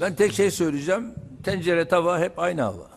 Ben tek şey söyleyeceğim. Tencere tava hep aynı hava.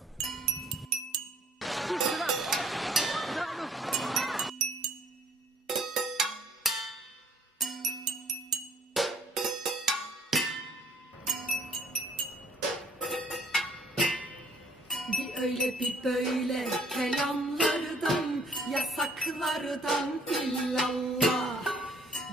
İllallah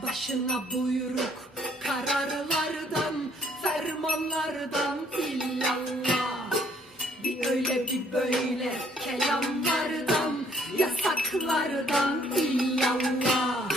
Başına buyruk kararlardan Fermanlardan illallah. Bir öyle bir böyle kelamlardan Yasaklardan illallah.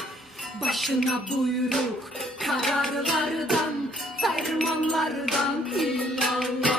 Başına buyruk kararlardan Fermanlardan illallah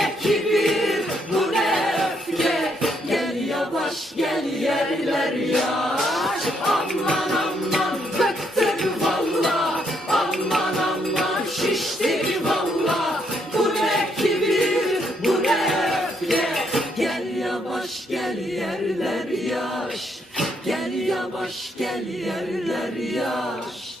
yavaş gel yerler yaş. Gel yavaş gel yerler yaş.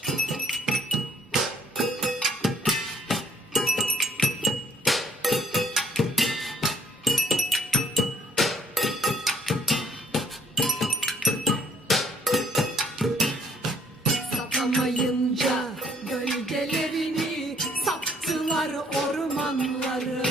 Satamayınca gölgelerini sattılar ormanları.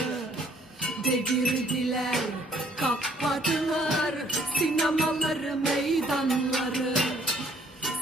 Devirdiler, kapadılar sinemaları, meydanları.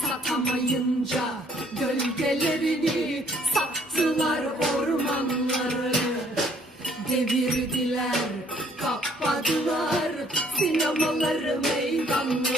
Satamayınca gölgelerini sattılar ormanları. Devirdiler, kapadılar sinemaları, meydanları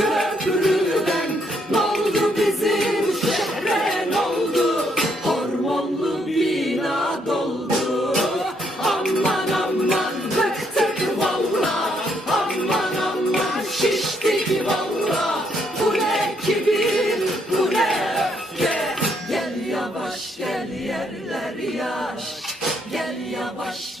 yavaş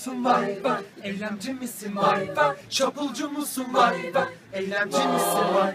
musun? Vay vay Eylemci misin? Vay vay Çapulcu musun? Vay vay Eylemci misin? Vay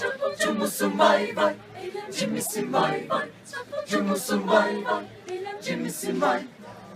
Çapulcu musun? Vay vay Eylemci misin? Vay vay Çapulcu musun? Vay vay Eylemci misin? Vay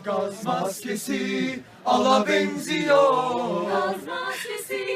Gaz maskesi ala benziyor. Gaz maskesi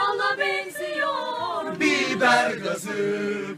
ala benziyor. Biber gazı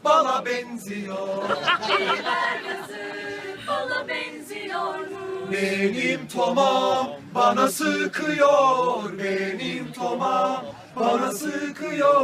bala benziyor. Biber gazı ala benziyor Benim tomam bana sıkıyor. Benim tomam bana sıkıyor.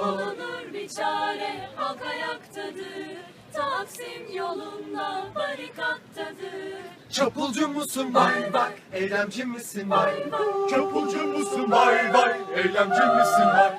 Bulunur bir çare halk ayaktadır. Taksim yolunda barikattadır. Çapulcu musun? Vay vay Eylemci misin? Vay vay Çapulcu musun? Vay vay. Eylemci misin? Vay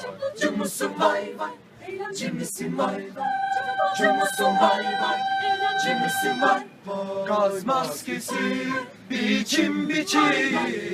Çapulcu musun? vay vay Eylemci misin? Vay vay. Çapulcu musun? Vay vay Eylemci misin vay Gaz maskesi biçim biçim.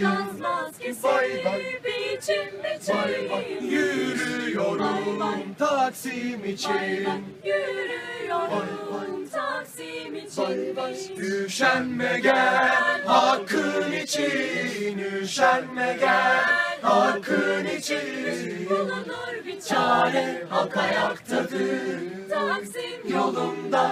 Gaz maskesi Vay vay. biçim Vay vay. Biçim Yürüyorum Taksim Vay. için. Vay Vay. Yürüyorum Taksim Vay vay. İçin Üşenme gel hakkın için. Üşenme gel hakkın için. Bulunur bir Çare halk ayaktadır. Taksim Yolunda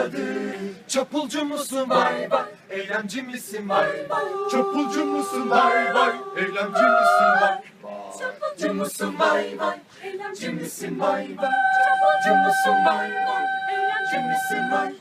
barikattadır Çapulcu musun vay vay Eylemci misin vay vay Çapulcu musun vay vay Eylemci misin vay Çapulcu musun vay vay Eylemci misin vay vay Çapulcu musun vay vay Eylemci misin vay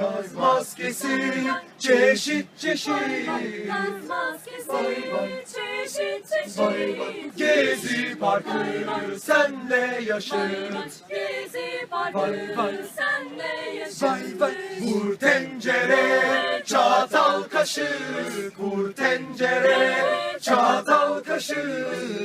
Gaz maskesi çeşit çeşit Gaz maskesi Vay vay. çeşit Vay çeşit Gezi parkı senle yaşıt. Gezi parkı senle vay. Vur tencere çatal kaşık. Vur tencere çatal kaşık.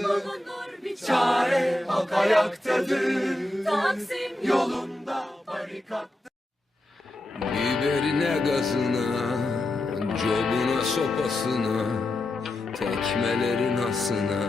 Bulunur bir Çare halk ayaktadır. Taksim Yolunda barikat. Biberine gazına, cobuna sopasına, tekmelerin asına.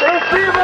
Teslim